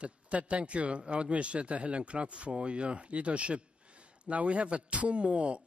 Th- th- Thank you, Administrator Helen Clark, for your leadership. Now we have uh, two more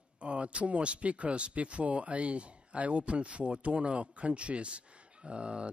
two more speakers before I open for donor countries. Uh,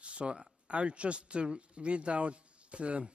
so I'll just uh, read out the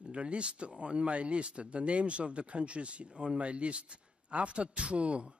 list on my list, the names of the countries on my list after two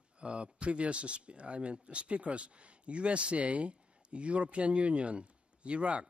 previous spe- I mean speakers: USA, European Union, Iraq,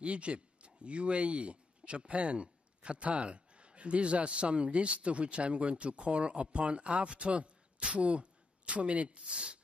Egypt, UAE, Japan, Qatar. These are some lists which I'm going to call upon after two two minutes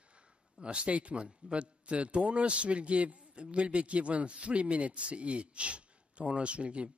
uh, statement. But the donors will give will be given three minutes each. Donors will give.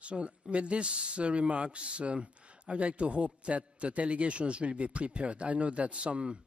So with these uh, remarks, um, I'd like to hope that the delegations will be prepared. I know that some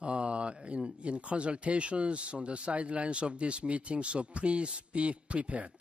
uh, in, in consultations on the sidelines of this meeting, so please be prepared.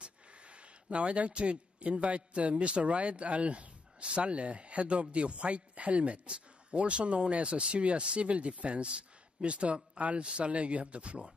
Now I'd like to invite uh, Mr. Raed Al Saleh, head of the White Helmets, also known as Syria Civil Defense. Mr. Al Saleh, you have the floor.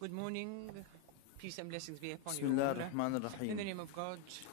Good morning, بسم الله الرحمن الرحيم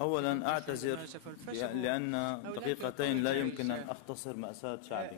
أولا أعتذر لأن دقيقتين لا يمكن أن أختصر مأساة شعبي.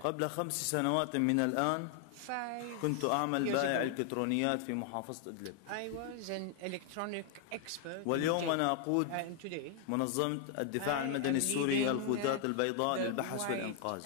قبل خمس سنوات من الآن كنت أعمل بائع الكترونيات في محافظة إدلب. واليوم أنا أقود منظمة الدفاع المدني السوري الخدات البيضاء للبحث والإنقاذ.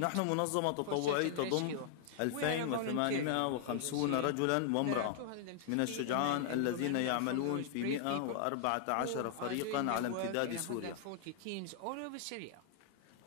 نحن منظمة تطوعي تضم 2850 رجلا وامرأة. من الشجعان الذين يعملون في 114 فريقا على امتداد سوريا.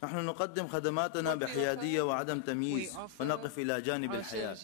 نحن نقدم خدماتنا بحيادية وعدم تمييز. ونقف إلى جانب الحياة.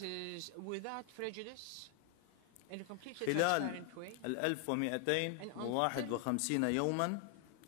خلال ال 1251 يوما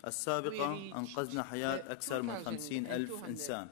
السابقة أنقذنا حياة أكثر من 50 ألف إنسان.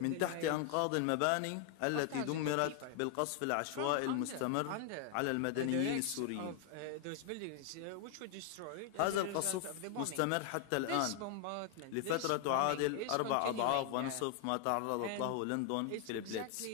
من تحت أنقاض المباني التي دمرت بالقصف العشوائي المستمر على المدنيين السوريين. هذا القصف مستمر حتى الآن. لفترة تعادل أربع أضعاف ونصف ما تعرضت له لندن في البليتس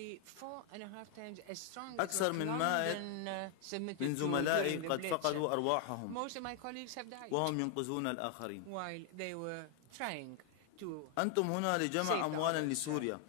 أكثر من مائة من زملائي قد فقدوا أرواحهم. وهم ينقذون الآخرين. Trying. أنتم هنا لجمع أموال لسوريا.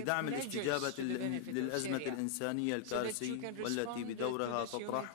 لدعم الاستجابة للأزمة الإنسانية الكارثية والتي بدورها تطرح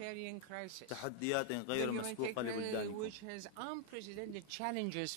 تحديات غير مسبوقة لبلدانكم.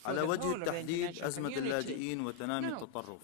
على وجه التحديد أزمة اللاجئين وتنامي التطرف.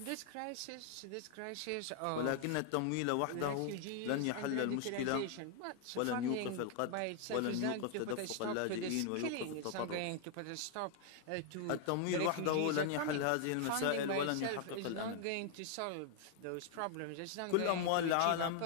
ولكن التمويل وحده لن يحل المشكلة ولن يوقف القتل ولن يوقف تدفق اللاجئين ويوقف التطرف. التمويل وحده لن يحل هذه المسائل ولن يحقق الأمن كل أموال العالم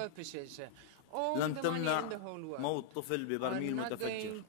لن تمنع موت طفل ببرميل متفجر.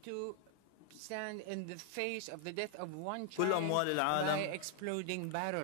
كل أموال العالم.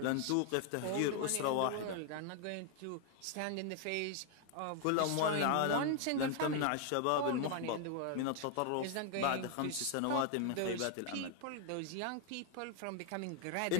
لن توقف تهجير أسرة واحدة world are not going to stand in the face of كل أموال destroying العالم one single لن. تمنع الشباب المحبط in the world من التطرف is not going بعد to خمس سنوات من خيبات الأمل إن.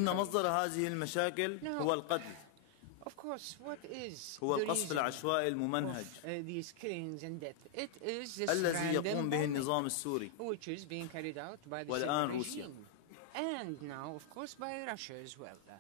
مصدر هذه المشاكل. هو القتل هو القصف العشوائي الممنهج الذي يقوم به النظام السوري. والآن روسيا.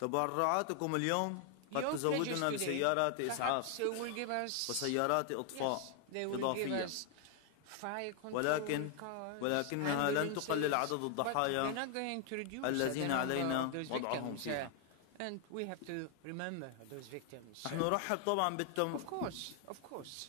تبرعاتكم اليوم قد تزودنا بسيارات إسعاف وسيارات إطفاء إضافية. ولكن ولكنها لن تقلل عدد الضحايا الذين علينا وضعهم فيها. نحن نرحب طبعا بالتم of course, of course.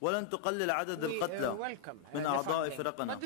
ولن تقلل عدد القتلى من أعضاء فرقنا.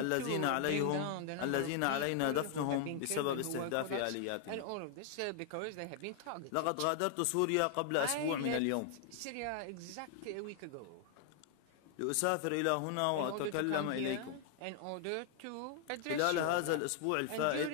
الذين عليهم الذين علينا دفنهم بسبب استهداف آلياتنا. لقد غادرت سوريا قبل أسبوع من اليوم. لأسافر إلى هنا وأتكلم إليكم. خلال هذا الأسبوع الفائت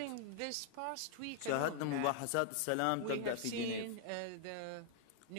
شاهدنا مباحثات السلام تبدأ في جنيف.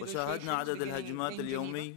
وشاهدنا عدد الهجمات اليومي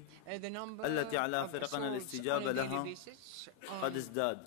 التي على فرقنا الاستجابة لها قد ازداد.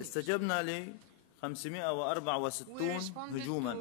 استجبنا ل 564 هجوما.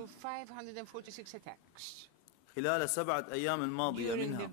خلال سبعة أيام الماضية منها.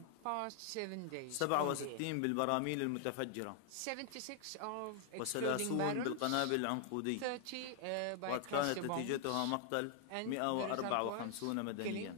67 بالبراميل المتفجرة. و30 بالقنابل العنقودية. وكانت نتيجتها مقتل 154 مدنيا.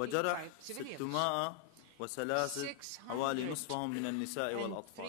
وجرح 600 وثلاثة حوالي نصفهم من النساء والأطفال.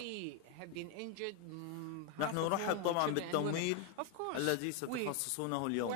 نحن نرحب طبعا بالتمويل الذي ستخصصونه اليوم.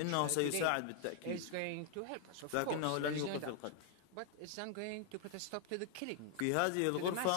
إنه سيساعد بالتأكيد. لكنه لن يوقف القتل. في هذه الغرفة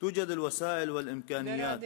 توجد الوسائل والإمكانيات.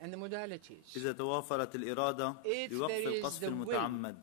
And the modalities. إذا توافرت الإرادة لوقف القصف المتعمد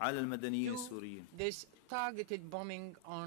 على المدنيين السوريين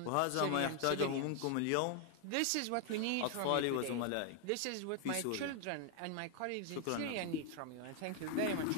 وهذا ما يحتاجه. منكم اليوم This is what we need from أطفالي. وزملائي This is what my children and my colleagues in Syria need from you. And thank you very much.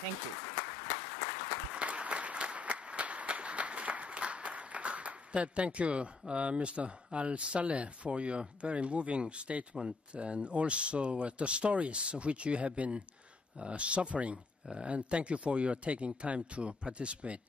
Thank you. Thank you, uh, Mr. Al Saleh, for your very moving statement and also uh, the stories which you have been uh, suffering. And thank you for your taking time to participate.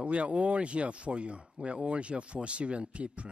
We are all here for you. We are all here for Syrian people.